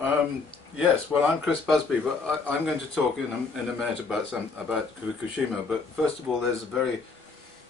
Um, yes, well, I'm Chris Busby, but I, I'm going to talk in a, in a minute about some about Fukushima. But first of all, there's a very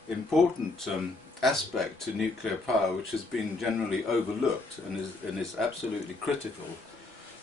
important um, aspect to nuclear power which has been generally overlooked and is and is absolutely critical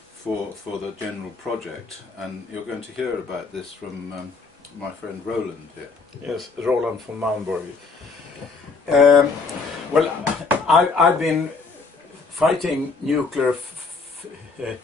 for for the general project. And you're going to hear about this from um, my friend Roland here. Yes, Roland von Malmborg. Um, well, I, I've been fighting nuclear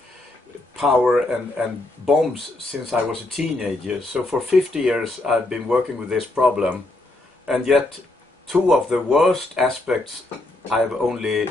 power and, and bombs since I was a teenager. So for 50 years I've been working with this problem, and yet two of the worst aspects I've only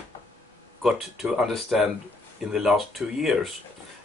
got to understand in the last two years.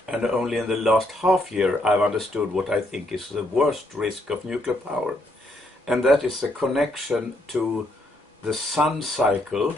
And only in the last half year I've understood what I think is the worst risk of nuclear power. And that is the connection to the sun cycle.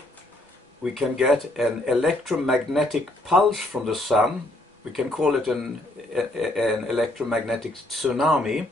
We can get an electromagnetic pulse from the sun. We can call it an, a- an electromagnetic tsunami.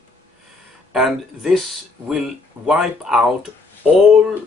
And this will wipe out all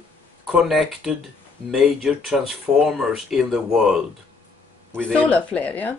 connected major transformers in the world. within- Solar flare, yeah?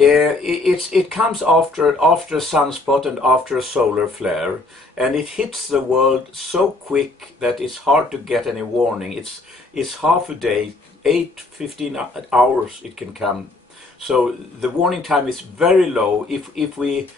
uh, it, it's, it comes after after a sunspot and after a solar flare, and it hits the world so quick that it's hard to get any warning. It's it's half a day, 8, 15 hours it can come. So the warning time is very low. If if we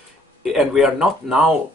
and we are not now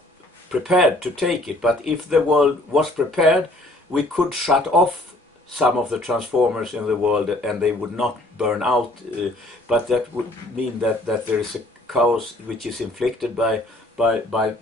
prepared to take it, but if the world was prepared, we could shut off some of the transformers in the world and they would not burn out. Uh, but that would mean that, that there is a chaos which is inflicted by, by, by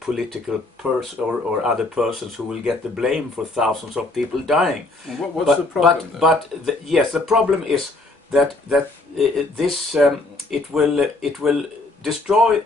political pers- or, or other persons who will get the blame for thousands of people dying. What, what's but, the problem? But, but the, yes, the problem is that that uh, this um, it will uh, it will destroy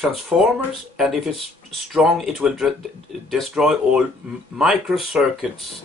transformers, and if it's strong, it will destroy all microcircuits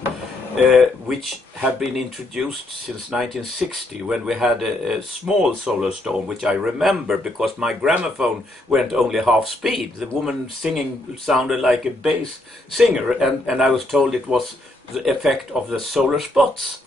uh, which have been introduced since 1960 when we had a, a small solar storm, which I remember because my gramophone went only half speed. The woman singing sounded like a bass singer, and, and I was told it was the effect of the solar spots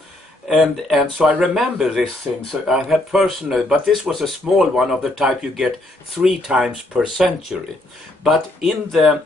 and and so I remember this thing. So I had personal, but this was a small one of the type you get three times per century. But in the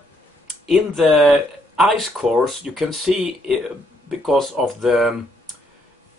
in the ice cores, you can see uh, because of the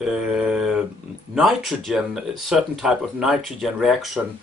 uh, nitrogen, certain type of nitrogen reaction,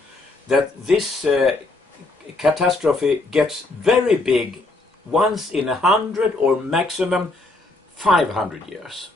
that this uh, catastrophe gets very big once in a hundred or maximum 500 years.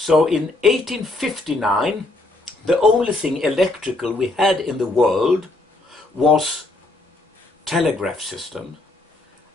So in 1859, the only thing electrical we had in the world was telegraph system.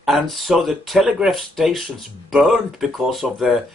And so the telegraph stations burned because of the,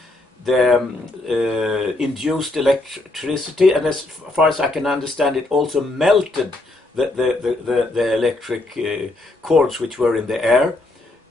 the um, uh, induced electricity, and as far as I can understand, it also melted the, the, the, the, the electric uh, cords which were in the air.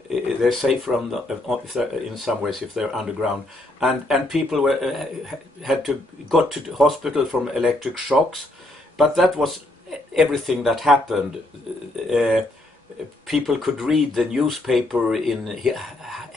They're safe from the, uh, in some ways if they're underground, and and people were uh, had to got to the hospital from electric shocks, but that was everything that happened. Uh, people could read the newspaper in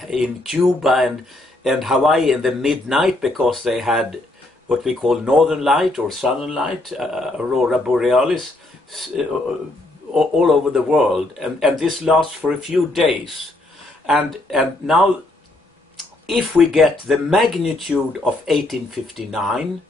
in Cuba and and Hawaii in the midnight because they had what we call northern light or southern light, uh, aurora borealis, uh, all, all over the world, and and this lasts for a few days, and and now, if we get the magnitude of 1859,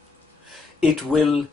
it will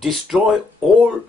destroy all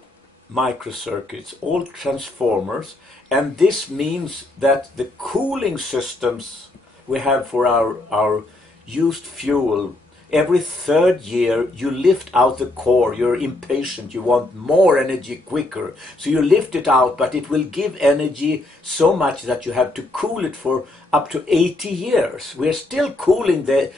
microcircuits, all transformers, and this means that the cooling systems we have for our, our used fuel, every third year you lift out the core, you're impatient, you want more energy quicker, so you lift it out, but it will give energy so much that you have to cool it for up to 80 years. We're still cooling the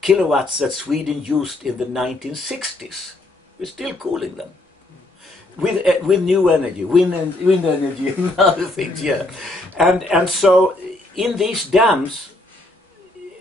kilowatts that Sweden used in the 1960s. We're still cooling them with uh, with new energy, wind wind energy and other things. Yeah, and and so in these dams,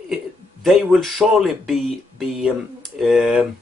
eh, they will surely be be um, um,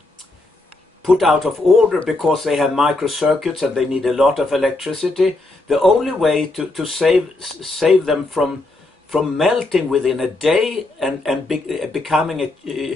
put out of order because they have microcircuits and they need a lot of electricity. The only way to, to save save them from from melting within a day and and be, uh, becoming a, uh,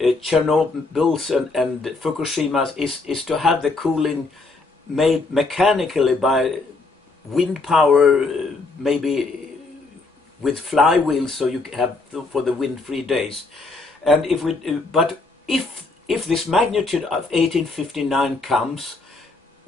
uh, Chernobyl's and, and Fukushima's is is to have the cooling made mechanically by wind power, uh, maybe with flywheels, so you have for the wind-free days. And if we, uh, but if if this magnitude of 1859 comes,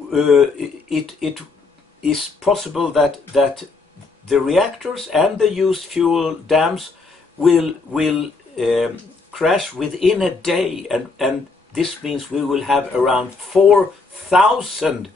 uh, it it is possible that that the reactors and the used fuel dams will will um, crash within a day, and and this means we will have around 4,000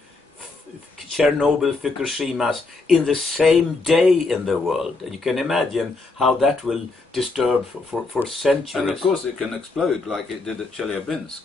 Chernobyl, Fukushimas in the same day in the world. And you can imagine how that will disturb for, for, for centuries. And of course, it can explode like it did at Chelyabinsk.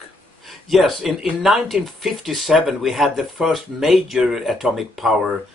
Yes, in, in 1957 we had the first major atomic power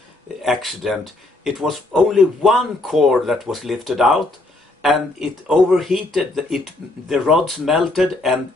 accident. It was only one core that was lifted out and it overheated, it, the rods melted and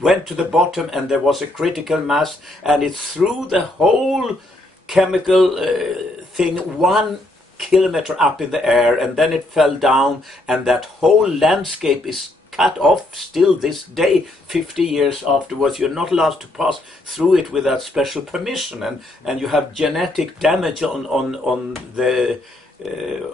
went to the bottom and there was a critical mass and it threw the whole chemical uh, thing one kilometer up in the air and then it fell down and that whole landscape is cut off still this day 50 years afterwards. You're not allowed to pass through it without special permission and, and you have genetic damage on, on, on the uh,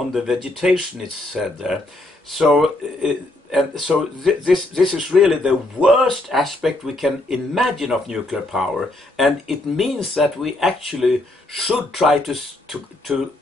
on the vegetation it's said there. So uh, and so th- this this is really the worst aspect we can imagine of nuclear power, and it means that we actually should try to to to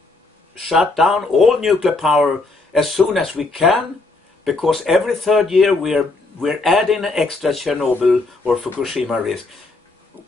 shut down all nuclear power as soon as we can, because every third year we're we're adding an extra Chernobyl or Fukushima risk.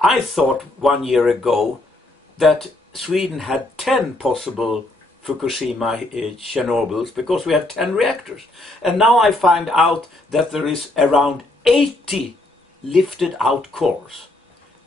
I thought one year ago that Sweden had ten possible Fukushima uh, Chernobyls because we have 10 reactors. And now I find out that there is around 80 lifted out cores.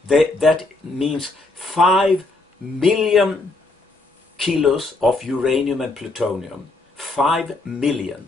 That means 5 million kilos of uranium and plutonium. 5 million.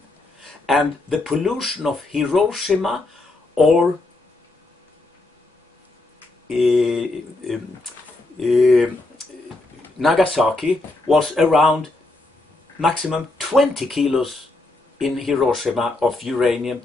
And the pollution of Hiroshima or uh, um, uh, Nagasaki was around maximum 20 kilos in Hiroshima of uranium,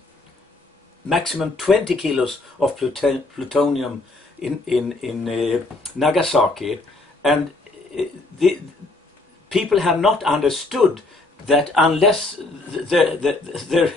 maximum 20 kilos of pluton plutonium in, in, in uh, Nagasaki. And uh, the, people have not understood that unless the, the, the,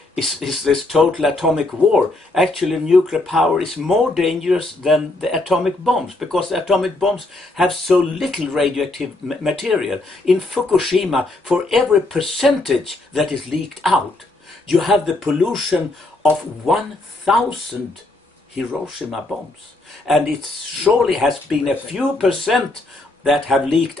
is, is this total atomic war. Actually, nuclear power is more dangerous than the atomic bombs because the atomic bombs have so little radioactive material. In Fukushima, for every percentage that is leaked out, you have the pollution of 1,000 Hiroshima bombs. And it surely has been a few percent that have leaked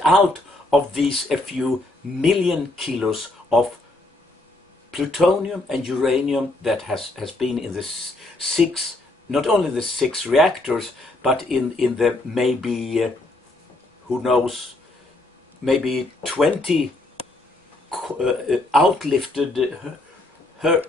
out of these a few million kilos of plutonium and uranium that has, has been in the six, not only the six reactors, but in, in the maybe, uh, who knows, maybe 20 uh, outlifted uh, her,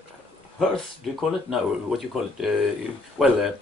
hearth, do you call it? No, what do you call it? Uh, well, uh,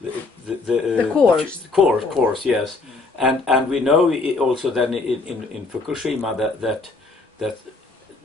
the, the, the, the cores. The cores, cores, yes. Mm. And, and we know also then in, in, in Fukushima that, that, that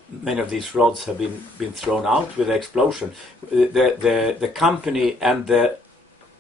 many of these rods have been, been thrown out with the explosion. The, the, the company and the,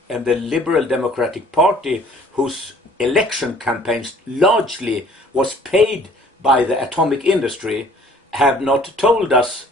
and the Liberal Democratic Party, whose election campaigns largely was paid by the atomic industry, have not told us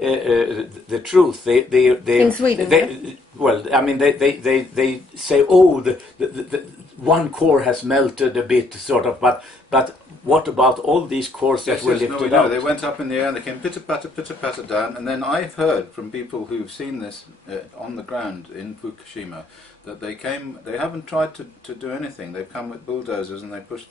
uh, uh, the truth. They, they, they, in Sweden, they, well, I mean, they, they, they, they say, oh, the, the, the, one core has melted a bit, sort of, but but what about all these cores that were yes, lifted no, out? They went up in the air and they came pitter patter, pitter patter down. And then I've heard from people who've seen this uh, on the ground in Fukushima that they came. They haven't tried to, to do anything. They've come with bulldozers and they pushed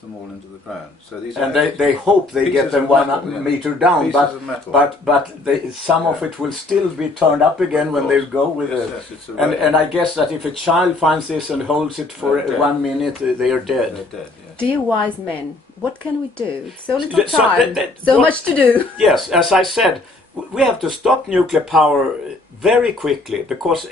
them all into the ground. So these and they, they hope they get them one metal, yeah. meter down, pieces but but but they, some yeah. of it will still be turned up again when they go with yes, it. Yes, and and I guess that if a child finds this and holds it for one minute, uh, they are dead. They're dead. Yes. Dear wise men, what can we do? So little So time, that- that- so what- much to do. Yes, as I said, we have to stop nuclear power very quickly because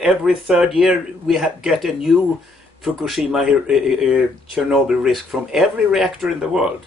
every third year we ha- get a new Fukushima uh, uh, Chernobyl risk from every reactor in the world.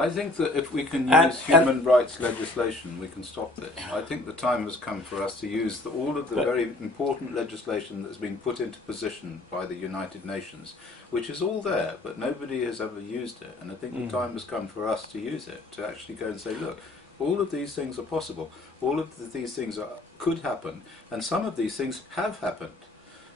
I think that if we can And- use human rights legislation, we can stop this. I think the time has come for us to use the, all of the very important legislation that's been put into position by the United Nations, which is all there, but nobody has ever used it. And I think Mm. the time has come for us to use it, to actually go and say, look, all of these things are possible. All of the, these things are, could happen, and some of these things have happened.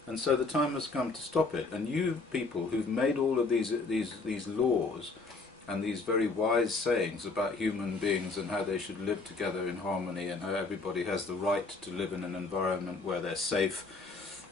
And so the time has come to stop it. And you people who've made all of these these these laws and these very wise sayings about human beings and how they should live together in harmony and how everybody has the right to live in an environment where they're safe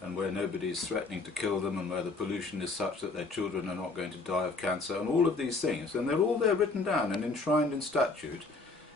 and where nobody is threatening to kill them and where the pollution is such that their children are not going to die of cancer and all of these things. And they're all there written down and enshrined in statute.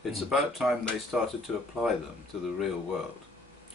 It's hmm. about time they started to apply them to the real world.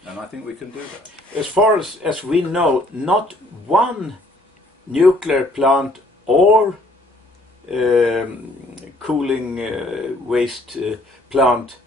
And I think we can do that. As far as, as we know, not one nuclear plant or um, cooling uh, waste uh, plant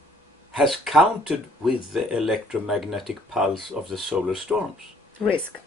has counted with the electromagnetic pulse of the solar storms. Risk.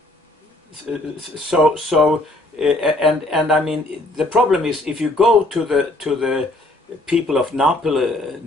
so so uh, and and I mean the problem is if you go to the to the people of Naples, uh,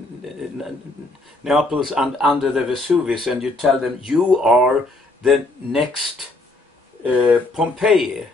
Naples and under the Vesuvius and you tell them you are the next uh, Pompeii,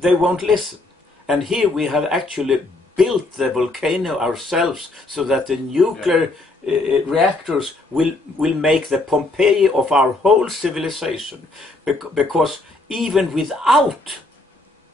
they won't listen. And here we have actually built the volcano ourselves so that the nuclear uh, reactors will will make the Pompeii of our whole civilization Bec- because even without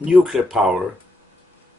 nuclear power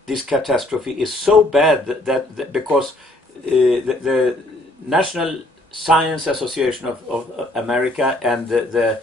this catastrophe is so bad that, that, that because uh, the, the National Science Association of, of America and the, the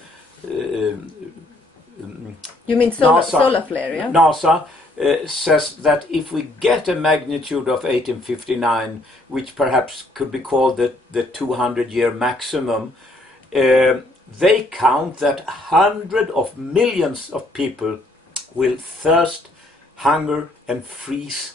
um, You mean solar, NASA. solar flare, yeah? NASA uh, says that if we get a magnitude of 1859, which perhaps could be called the, the 200 year maximum, uh, they count that hundred of millions of people will thirst, hunger, and freeze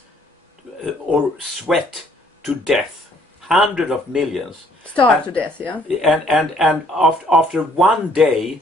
uh, or sweat to death. Hundred of millions Starve to death, yeah? and and and after, after one day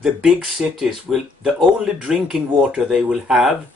the big cities will the only drinking water they will have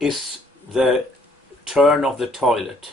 is the turn of the toilet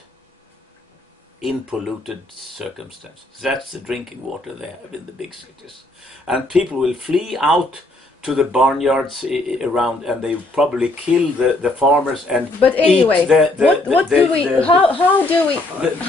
in polluted circumstances. That's the drinking water they have in the big cities. And people will flee out to the barnyards i- i- around and they probably kill the, the farmers and But anyway, eat the, the, what, what the- do we, the- how, how do we,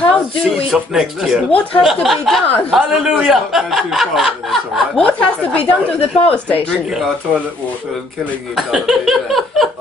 how do seeds we, of next year what has to be done? hallelujah Let's not go too far with this, all right? What has to be done to the power station? Drinking our toilet water and killing each other.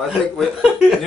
I think we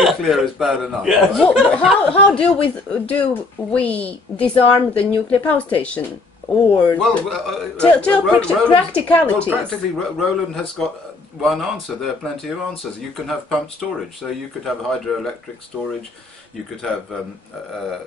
nuclear is bad enough. Yes. all right? What, how, how do we do we disarm the nuclear power station? Or Well, uh, uh, Tell- tell Ro- practi- Roland's- practicalities. Well, practically, Roland has got one answer. There are plenty of answers. You can have pumped storage, so you could have hydroelectric storage. You could have, um, uh,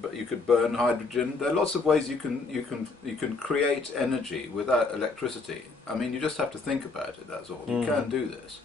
but you could burn hydrogen. There are lots of ways you can you can you can create energy without electricity. I mean, you just have to think about it. That's all. You can do this.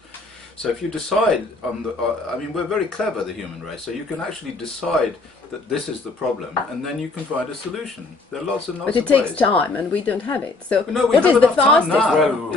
So if you decide on the, uh, I mean, we're very clever, the human race. So you can actually decide that this is the problem, and then you can find a solution. There are lots and lots but it takes ways. time, and we don't have it. So No, what is the fastest?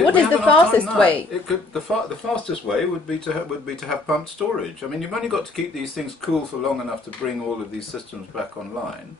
What is the fastest way? It could, the, fa- the fastest way would be to ha- would be to have pumped storage. I mean, you've only got to keep these things cool for long enough to bring all of these systems back online.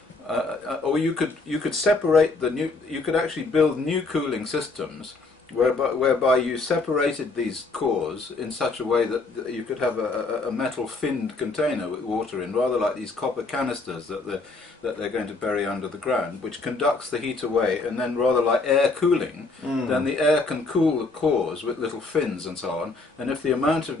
Uh, uh, or you could you could separate the new. You could actually build new cooling systems. Whereby, whereby you separated these cores in such a way that, that you could have a, a, a metal finned container with water in, rather like these copper canisters that they're, that they're going to bury under the ground, which conducts the heat away, and then rather like air cooling, mm. then the air can cool the cores with little fins and so on. And if the amount of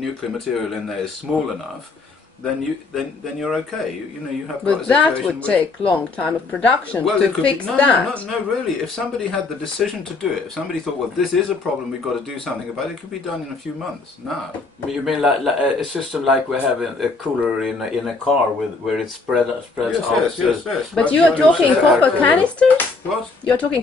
nuclear material in there is small enough, then you then then you're okay. You, you know you have. But that would which- take long time of production well, to fix be, no, that. No, no, no, really. If somebody had the decision to do it, if somebody thought, well, this is a problem, we've got to do something about it, it could be done in a few months. Now, You mean like, like uh, a system like we have in a cooler in a, in a car with where it spread spreads yes, out? yes, yes, yes. But you are talking copper canisters? What? You're talking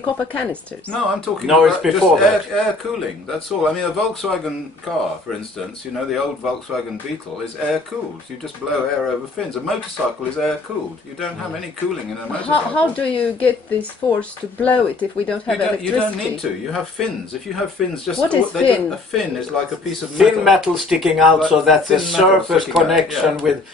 copper canisters. No, I'm talking No, it's about just before air, that. air cooling. That's all. I mean, a Volkswagen car, for instance, you know, the old Volkswagen Beetle is air cooled. You just blow air over fins. A motorcycle is air cooled. You don't have any cooling in a motorcycle. how do you get this force to blow it if we don't you have don't, you don't need to. You have fins. If you have fins, just What is they don't- fin? a fin is like a piece of Thin metal sticking out Like so that the surface sticking out, connection yeah. with,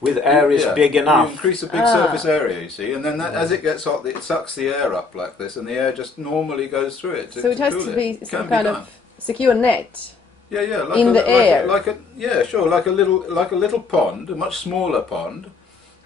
with air is Yeah, big You increase the big Ah. surface area, you see, and then that, as it gets hot, it sucks the air up like this, and the air just normally goes through it. To, So it has cool to it. be It some can kind done. of secure net. Yeah, yeah, like in a, the like air. A, like a yeah, sure, like a little like a little pond, a much smaller pond,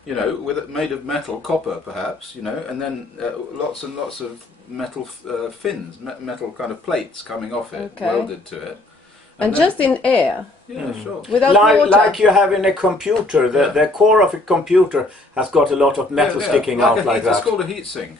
you know, with it made of metal, copper perhaps, you know, and then uh, lots and lots of metal uh, fins, me- metal kind of plates coming off it, Okay. welded to it. And then- just in air, yeah, sure. without Like, water. like you have in a computer, the, Yeah. the core of a computer has got a lot of metal Yeah, yeah, sticking like out a like heat, It's called a heat sink.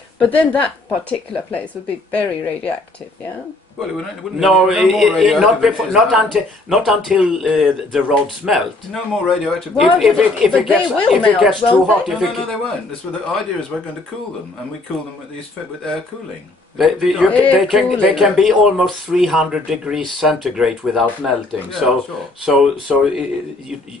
But then that particular place would be very radioactive, yeah? Well, it wouldn't, it wouldn't No, be i- no more i- i- radioactive not than it before, is not now. until not until uh, the rods melt. No more radioactive. Why than If, if it it is if But it gets they will if it melt, gets too won't hot, they? if no, it no, no, they won't. This, the idea is we're going to cool them, and we cool them with these fit with air cooling. They, they, you, Air they can they cooling. can be almost 300 degrees centigrade without melting. Yeah, so sure. so so i- i- you you,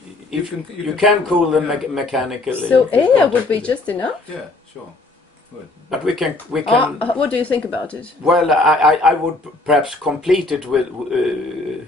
You if can- you, you can, can cool cool them them, me- yeah. mechanically. So if you air would contact be it. just enough? Yeah, sure. Would. But we can we Uh, can. uh, what do you think about it? Well, I, I, I would perhaps complete it with uh,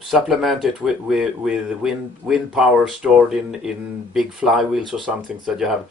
supplement it with with, with wind wind power stored in, in big flywheels or something so that you have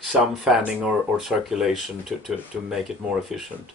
some fanning or, or circulation to, to, to make it more efficient.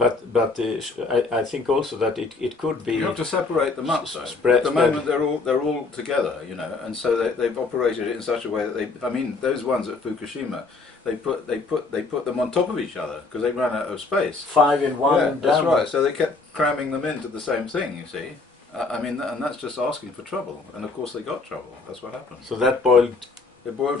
But but uh, I, I think also that it, it could be You have to separate them up, though. Spread- At the spread. moment, they're all they're all together, you know, and so they, they've operated it in such a way that they. I mean, those ones at Fukushima, they put they put they put them on top of each other because they ran out of space. five in one. yeah, that's right. So they kept cramming them into the same thing. You see, uh, I mean, and that's just asking for trouble. And of course, they got trouble. That's what happened. So that boiled. It boiled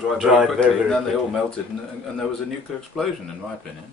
dry, Dry very quickly, very, very and then they all melted, and, and there was a nuclear explosion, in my opinion.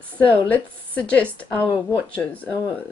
So let's suggest our watchers uh,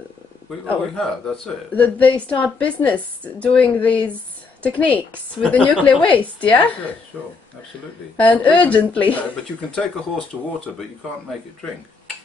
We, Oh. we have. That's it. that they start business doing these techniques with the nuclear waste, yeah? Yeah, sure, absolutely. And But we can- urgently. No, but you can take a horse to water, but you can't make it drink.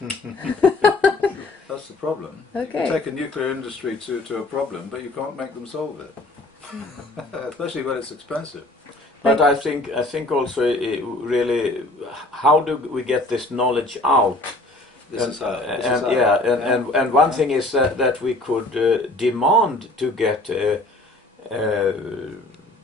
That's the problem. You Okay. can take a nuclear industry to, to a problem, but you can't make them solve it. Especially when it's expensive. But I think I think also uh, really, how do we get this knowledge out? This and, is how. This and is yeah, and, and and one thing is that, that we could uh, demand to get a, a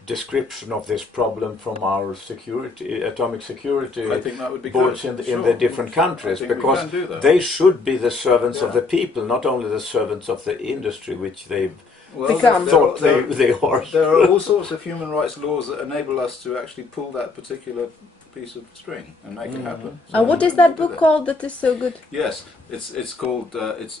description of this problem from our security, atomic security I think that would be boards good. in the, Sure. in the different countries because can do that. they should be the servants of the people, not only the servants of the industry, which they've well, become- there, thought there, they, they are. there are all sorts of human rights laws that enable us to actually pull that particular piece of string and make it Mhm. happen. And what we is can that book called that is so good? Yes, it's it's called uh, it's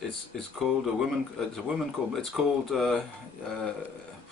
it's it's called a woman. It's a woman called. It's called uh, uh,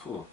phew,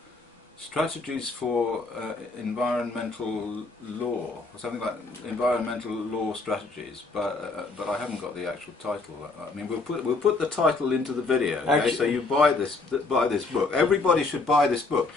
strategies for uh, environmental law or something like environmental law strategies. But uh, but I haven't got the actual title. I mean, we'll put we'll put the title into the video. Okay? Actu- so you buy this buy this book. Everybody should buy this book.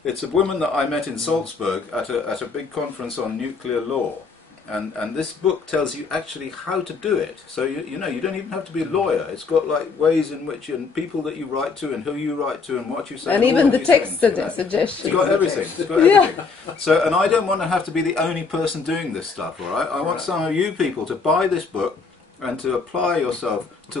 It's a woman that I met in Salzburg at a at a big conference on nuclear law. And, and this book tells you actually how to do it. So you, you know you don't even have to be a lawyer. It's got like ways in which and people that you write to and who you write to and what you say. And all even the text things, sug- you know. suggestions. It's got everything. It's got Yeah. everything. So, and I don't want to have to be the only person doing this stuff, all right? I want some of you people to buy this book and to apply yourself to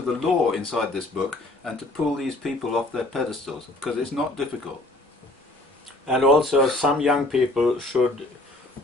the law inside this book and to pull these people off their pedestals because it's not difficult. And also, some young people should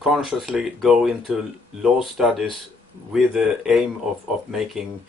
consciously go into law studies with the aim of, of making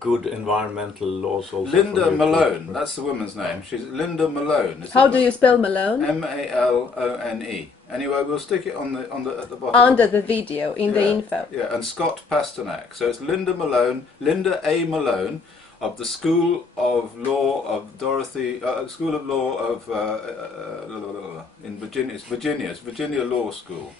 good environmental laws. Also Linda nuclear- Malone, that's the woman's name. She's Linda Malone. is How do you spell Malone? M A L O N E. Anyway, we'll stick it on the on the at the bottom. Under the video, in the info. Yeah, and Scott Pasternak. So it's Linda Malone, Linda A. Malone, of the School of Law of Dorothy, uh, School of Law of uh, uh, in Virginia. It's Virginia. It's Virginia Law School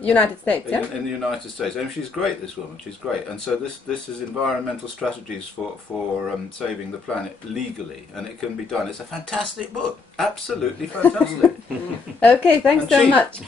United States, yeah? in, in the United States. And she's great. This woman, she's great. And so this this is environmental strategies for for um, saving the planet legally, and it can be done. It's a fantastic book. Absolutely fantastic. Okay, thanks And so cheap. much.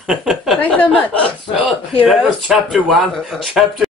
thanks so much. So, that was chapter one. chapter